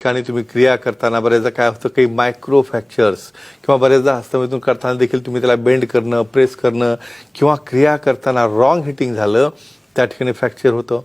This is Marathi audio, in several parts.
ठिकाणी तुम्ही क्रिया करताना बऱ्याचदा काय होतं काही मायक्रो फ्रॅक्चर्स किंवा बऱ्याचदा हस्तमेतून करताना देखील तुम्ही त्याला बेंड करणं प्रेस करणं किंवा क्रिया करताना रॉंग हिटिंग झालं त्या ठिकाणी फ्रॅक्चर होतं.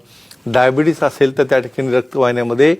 डायबिटीस असेल तर त्या ठिकाणी रक्तवाहिन्यामध्ये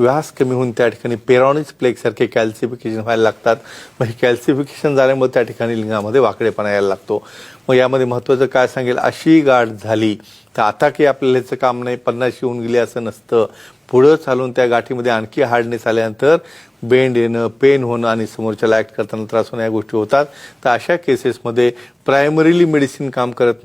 व्यास कमी होऊन त्या ठिकाणी पेरॉनिस प्लेगसारखे कॅल्सिफिकेशन व्हायला लागतात. मग हे कॅल्सिफिकेशन झाल्यामुळे त्या ठिकाणी लिंगामध्ये वाकडेपणा यायला लागतो. मग यामध्ये महत्त्वाचं काय सांगेल? अशी गाठ झाली तर आता काही आपल्याला ह्याचं काम नाही. पन्नाशी होऊन गेली असं नसतं. पुढं चालून त्या गाठीमध्ये आणखी हार्डनेस आल्यानंतर बेंड येणं पेन होणं आणि समोरच्याला ॲक्ट करताना त्रास होणं या गोष्टी होतात. तर अशा केसेसमध्ये प्रायमरीली मेडिसिन काम करत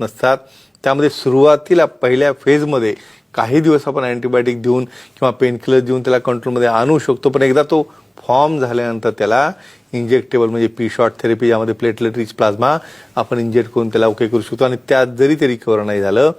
नसतात. त्यामध्ये सुरुवातीला पहिल्या फेजमध्ये काही दिवस आपण अँटीबायोटिक देऊन किंवा पेनकिलर देऊन त्याला कंट्रोलमध्ये आणू शकतो पण एकदा तो फॉर्म झाल्यानंतर त्याला इंजेक्टेबल म्हणजे पी शॉर्ट थेरपी यामध्ये प्लेटलेट रिच प्लाझ्मा आपण इंजेक्ट करून त्याला ओके करू शकतो. आणि त्यात जरी ते रिकवर नाही झालं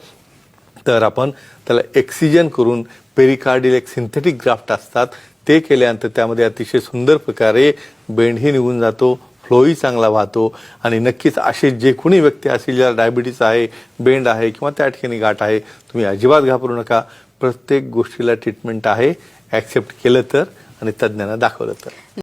तर आपण त्याला एक्सिजन करून पेरिकार्डियल एक सिंथेटिक ग्राफ्ट असतात ते केल्यानंतर त्यामध्ये अतिशय सुंदर प्रकारे बेंडही निघून जातो फ्लोही चांगला वाहतो आणि नक्कीच असे जे कोणी व्यक्ती असतील ज्याला डायबिटीस आहे बेंड आहे किंवा त्या ठिकाणी गाठ आहे तुम्ही अजिबात घाबरू नका. प्रत्येक गोष्टीला ट्रीटमेंट आहे. ॲक्सेप्ट केलं तर आणि तज्ज्ञांना दाखवलं तर.